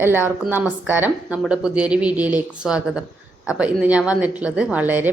എല്ലാവർക്കും നമസ്കാരം. നമ്മുടെ പുതിയൊരു വീഡിയോയിലേക്ക് സ്വാഗതം. അപ്പോൾ ഇന്ന് ഞാൻ വന്നിട്ടുള്ളത് വളരെ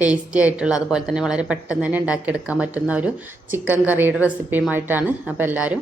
ടേസ്റ്റി ആയിട്ടുള്ള അതുപോലെ തന്നെ വളരെ പെട്ടെന്ന് തന്നെ ഉണ്ടാക്കിയെടുക്കാൻ പറ്റുന്ന ഒരു ചിക്കൻ കറിയുടെ റെസിപ്പിയുമായിട്ടാണ് അപ്പോൾ എല്ലാവരും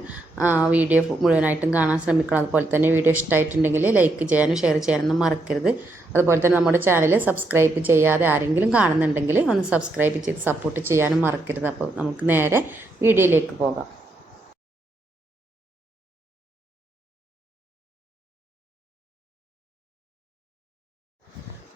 വീഡിയോ മുഴുവനായിട്ടും കാണാൻ ശ്രമിക്കണം. അതുപോലെ തന്നെ വീഡിയോ ഇഷ്ടമായിട്ടുണ്ടെങ്കിൽ ലൈക്ക് ചെയ്യാനും ഷെയർ ചെയ്യാനൊന്നും മറക്കരുത്. അതുപോലെ തന്നെ നമ്മുടെ ചാനൽ സബ്സ്ക്രൈബ് ചെയ്യാതെ ആരെങ്കിലും കാണുന്നുണ്ടെങ്കിൽ ഒന്ന് സബ്സ്ക്രൈബ് ചെയ്ത് സപ്പോർട്ട് ചെയ്യാനും മറക്കരുത്. അപ്പോൾ നമുക്ക് നേരെ വീഡിയോയിലേക്ക് പോകാം.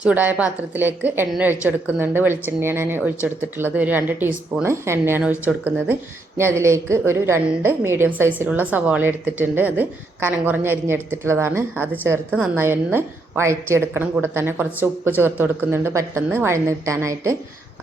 ചൂടായ പാത്രത്തിലേക്ക് എണ്ണ ഒഴിച്ചെടുക്കുന്നുണ്ട്. വെളിച്ചെണ്ണയാണ് ഞാൻ ഒഴിച്ചെടുത്തിട്ടുള്ളത്. ഒരു രണ്ട് ടീസ്പൂണ് എണ്ണയാണ് ഒഴിച്ചെടുക്കുന്നത്. ഇനി അതിലേക്ക് ഒരു രണ്ട് മീഡിയം സൈസിലുള്ള സവാള എടുത്തിട്ടുണ്ട്. അത് കനം കുറഞ്ഞ് അരിഞ്ഞെടുത്തിട്ടുള്ളതാണ്. അത് ചേർത്ത് നന്നായി ഒന്ന് വഴറ്റിയെടുക്കണം. കൂടെ തന്നെ കുറച്ച് ഉപ്പ് ചേർത്ത് കൊടുക്കുന്നുണ്ട് പെട്ടെന്ന് വഴന്ന് കിട്ടാനായിട്ട്.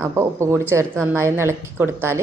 അപ്പോൾ ഉപ്പ് കൂടി ചേർത്ത് നന്നായി ഒന്ന് ഇളക്കി കൊടുത്താൽ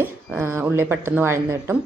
ഉള്ളി പെട്ടെന്ന് വഴന്ന് കിട്ടും.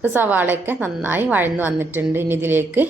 ഇപ്പോൾ സവാളയൊക്കെ നന്നായി വഴന്ന് വന്നിട്ടുണ്ട്. ഇനി ഇതിലേക്ക്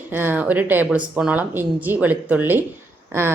ഒരു ടേബിൾ സ്പൂണോളം ഇഞ്ചി വെളുത്തുള്ളി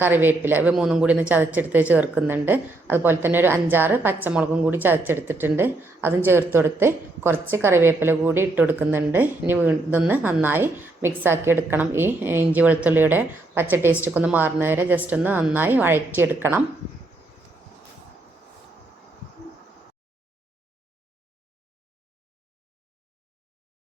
കറിവേപ്പില ഇവ മൂന്നും കൂടി ഒന്ന് ചതച്ചെടുത്ത് ചേർക്കുന്നുണ്ട്. അതുപോലെ തന്നെ ഒരു അഞ്ചാറ് പച്ചമുളകും കൂടി ചതച്ചെടുത്തിട്ടുണ്ട്. അതും ചേർത്ത് കൊടുത്ത് കുറച്ച് കറിവേപ്പില കൂടി ഇട്ട് കൊടുക്കുന്നുണ്ട്. ഇനി വീണ്ടൊന്ന് നന്നായി മിക്സാക്കി എടുക്കണം. ഈ ഇഞ്ചി വെളുത്തുള്ളിയുടെ പച്ച ടേസ്റ്റൊക്കെ ഒന്ന് മാറുന്നവരെ ജസ്റ്റ് ഒന്ന് നന്നായി വഴറ്റിയെടുക്കണം.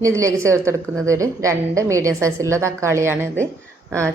ഇനി ഇതിലേക്ക് ചേർത്തെടുക്കുന്നത് ഒരു രണ്ട് മീഡിയം സൈസിലുള്ള തക്കാളിയാണ് ഇത്.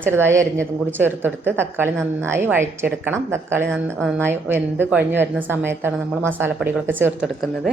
ചെറുതായി അരിഞ്ഞതും കൂടി ചേർത്തെടുത്ത് തക്കാളി നന്നായി വഴറ്റിയെടുക്കണം. തക്കാളി നന്നായി വെന്ത് കുഴഞ്ഞു വരുന്ന സമയത്താണ് നമ്മൾ മസാലപ്പൊടികളൊക്കെ ചേർത്തെടുക്കുന്നത്.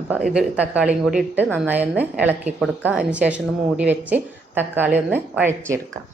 അപ്പോൾ ഇത് തക്കാളിയും കൂടി ഇട്ട് നന്നായി ഒന്ന് ഇളക്കി കൊടുക്കുക. അതിന് ശേഷം ഒന്ന് മൂടി വെച്ച് തക്കാളി ഒന്ന് വഴറ്റിയെടുക്കാം.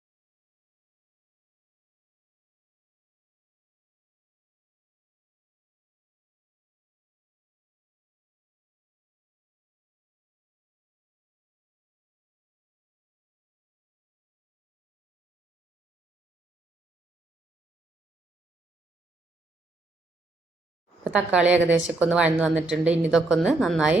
ഇപ്പോൾ തക്കാളി ഏകദേശമൊക്കെ ഒന്ന് വഴന്ന് വന്നിട്ടുണ്ട്. ഇനി ഇതൊക്കെ ഒന്ന് നന്നായി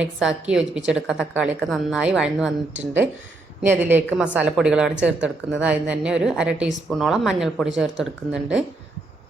മിക്സാക്കി യോജിപ്പിച്ചെടുക്കുക തക്കാളിയൊക്കെ നന്നായി വഴന്ന് വന്നിട്ടുണ്ട്. ഇനി അതിലേക്ക് മസാലപ്പൊടികളാണ് ചേർത്തെടുക്കുന്നത്. അതിന് തന്നെ ഒരു അര ടീസ്പൂണോളം മഞ്ഞൾപ്പൊടി ചേർത്തെടുക്കുന്നുണ്ട്.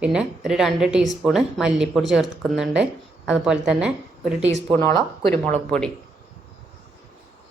പിന്നെ ഒരു രണ്ട് ടീസ്പൂണ് മല്ലിപ്പൊടി ചേർക്കുന്നുണ്ട്. അതുപോലെ തന്നെ ഒരു ടീസ്പൂണോളം കുരുമുളക് പൊടി.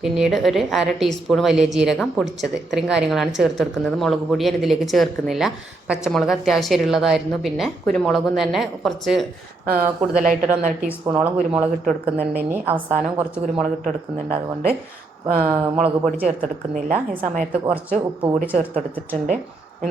പിന്നീട് ഒരു അര ടീസ്പൂൺ വലിയ ജീരകം പൊടിച്ചത്. ഇത്രയും കാര്യങ്ങളാണ് ചേർത്തെടുക്കുന്നത് മുളക് പൊടി ഞാൻ ഇതിലേക്ക് ചേർക്കുന്നില്ല. പച്ചമുളക് അത്യാവശ്യം എരിയുള്ളതായിരുന്നു പിന്നെ കുരുമുളകും തന്നെ കുറച്ച് കൂടുതലായിട്ടൊരു ഒന്നര ടീസ്പൂണോളം കുരുമുളക് ഇട്ട് കൊടുക്കുന്നുണ്ട് ഇനി. അവസാനം കുറച്ച് കുരുമുളക് ഇട്ട് കൊടുക്കുന്നുണ്ട്. അതുകൊണ്ട് മുളക് പൊടി ചേർത്തെടുക്കുന്നില്ല ഈ സമയത്ത് കുറച്ച് ഉപ്പ് കൂടി ചേർത്തെടുത്തിട്ടുണ്ട്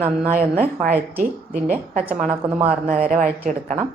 നന്നായി ഒന്ന് വഴറ്റി ഇതിന്റെ പച്ചമണക്കൊന്ന് മാറുന്നവരെ വഴറ്റിയെടുക്കണം.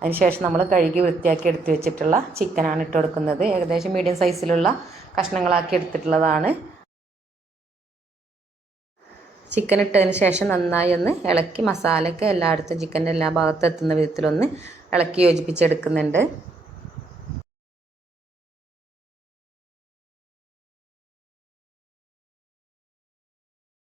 അതിനുശേഷം നമ്മൾ കഴുകി വൃത്തിയാക്കി എടുത്തു വെച്ചിട്ടുള്ള ചിക്കനാണ് ഇട്ട് കൊടുക്കുന്നത്. ഏകദേശം മീഡിയം സൈസിലുള്ള കഷ്ണങ്ങളാക്കി എടുത്തിട്ടുള്ളതാണ്. ചിക്കൻ ഇട്ടതിന് ശേഷം നന്നായി ഒന്ന് ഇളക്കി മസാലയൊക്കെ എല്ലായിടത്തും ചിക്കന്റെ എല്ലാ ഭാഗത്തും എത്തുന്ന വിധത്തിലൊന്ന് ഇളക്കി യോജിപ്പിച്ചെടുക്കുന്നുണ്ട്.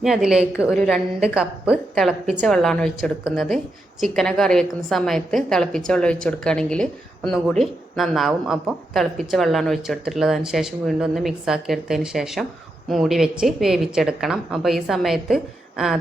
ഇനി അതിലേക്ക് ഒരു രണ്ട് കപ്പ് തിളപ്പിച്ച വെള്ളമാണ് ഒഴിച്ചെടുക്കുന്നത്. ചിക്കനൊക്കെ കറി വെക്കുന്ന സമയത്ത് തിളപ്പിച്ച വെള്ളം ഒഴിച്ചു കൊടുക്കുകയാണെങ്കിൽ ഒന്നും കൂടി നന്നാവും. അപ്പോൾ തിളപ്പിച്ച വെള്ളമാണ് ഒഴിച്ചെടുത്തിട്ടുള്ളത്. അതിന് ശേഷം വീണ്ടും ഒന്ന് മിക്സ് ആക്കി എടുത്തതിന് ശേഷം മൂടി വെച്ച് വേവിച്ചെടുക്കണം. അപ്പോൾ ഈ സമയത്ത്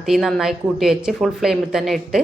തീ നന്നായി കൂട്ടി വെച്ച് ഫുൾ ഫ്ലെയിമിൽ തന്നെ ഇട്ട്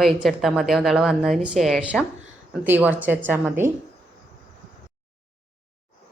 വേവിച്ചെടുത്താൽ മതി. തിള വന്നതിന് ശേഷം തീ കുറച്ച് വെച്ചാൽ മതി.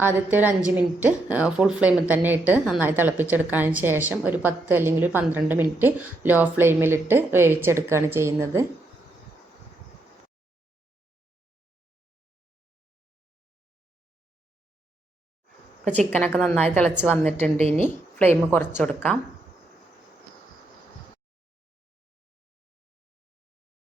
ആദ്യത്തെ ഒരു അഞ്ച് മിനിറ്റ് ഫുൾ ഫ്ലെയിമിൽ തന്നെ ഇട്ട് നന്നായി തിളപ്പിച്ചെടുക്കാതിന് ശേഷം ഒരു പത്ത് അല്ലെങ്കിൽ ഒരു പന്ത്രണ്ട് മിനിറ്റ് ലോ ഫ്ലെയിമിലിട്ട് വേവിച്ചെടുക്കുകയാണ് ചെയ്യുന്നത്. ഇപ്പോൾ ചിക്കനൊക്കെ നന്നായി തിളച്ച് വന്നിട്ടുണ്ട് ഇനി ഫ്ലെയിം കുറച്ച് കൊടുക്കാം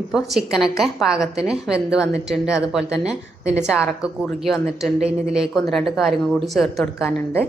ഇപ്പോൾ ചിക്കനൊക്കെ പാകത്തിന് വെന്ത് വന്നിട്ടുണ്ട്. അതുപോലെ തന്നെ ഇതിന്റെ ചാറൊക്കെ കുറുകി വന്നിട്ടുണ്ട്. ഇനി ഇതിലേക്ക് ഒന്ന് രണ്ട് കാര്യങ്ങൾ കൂടി ചേർത്ത് കൊടുക്കാനുണ്ട്.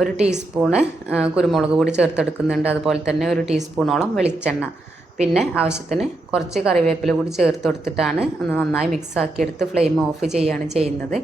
ഒരു ടീസ്പൂണ് കുരുമുളക് പൊടി ചേർത്തെടുക്കുന്നുണ്ട് അതുപോലെ തന്നെ ഒരു ടീസ്പൂണോളം വെളിച്ചെണ്ണ. പിന്നെ ആവശ്യത്തിന് കുറച്ച് കറിവേപ്പില കൂടി ചേർത്ത് കൊടുത്തിട്ടാണ് ഒന്ന് നന്നായി മിക്സ് ആക്കിയെടുത്ത് ഫ്ലെയിം ഓഫ് ചെയ്യുകയാണ് ചെയ്യുന്നത്.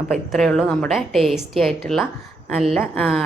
അപ്പോൾ ഇത്രയേ ഉള്ളൂ നമ്മുടെ ടേസ്റ്റി ആയിട്ടുള്ള നല്ല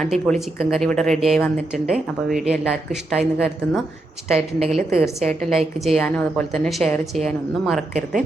അടിപൊളി ചിക്കൻ കറി ഇവിടെ റെഡിയായി വന്നിട്ടുണ്ട്. അപ്പോൾ വീഡിയോ എല്ലാവർക്കും ഇഷ്ടമായി എന്ന് കരുതുന്നു. ഇഷ്ടമായിട്ടുണ്ടെങ്കിൽ തീർച്ചയായിട്ടും ലൈക്ക് ചെയ്യാനും അതുപോലെ തന്നെ ഷെയർ ചെയ്യാനും ഒന്നും മറക്കരുത്.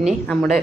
ഇനി നമ്മുടെ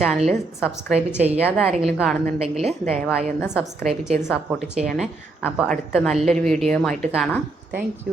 ചാനൽ സബ്സ്ക്രൈബ് ചെയ്യാതെ ആരെങ്കിലും കാണുന്നുണ്ടെങ്കിൽ ദയവായി ഒന്ന് സബ്സ്ക്രൈബ് ചെയ്ത് സപ്പോർട്ട് ചെയ്യണേ. അപ്പോൾ അടുത്ത നല്ലൊരു വീഡിയോയുമായിട്ട് കാണാം. താങ്ക്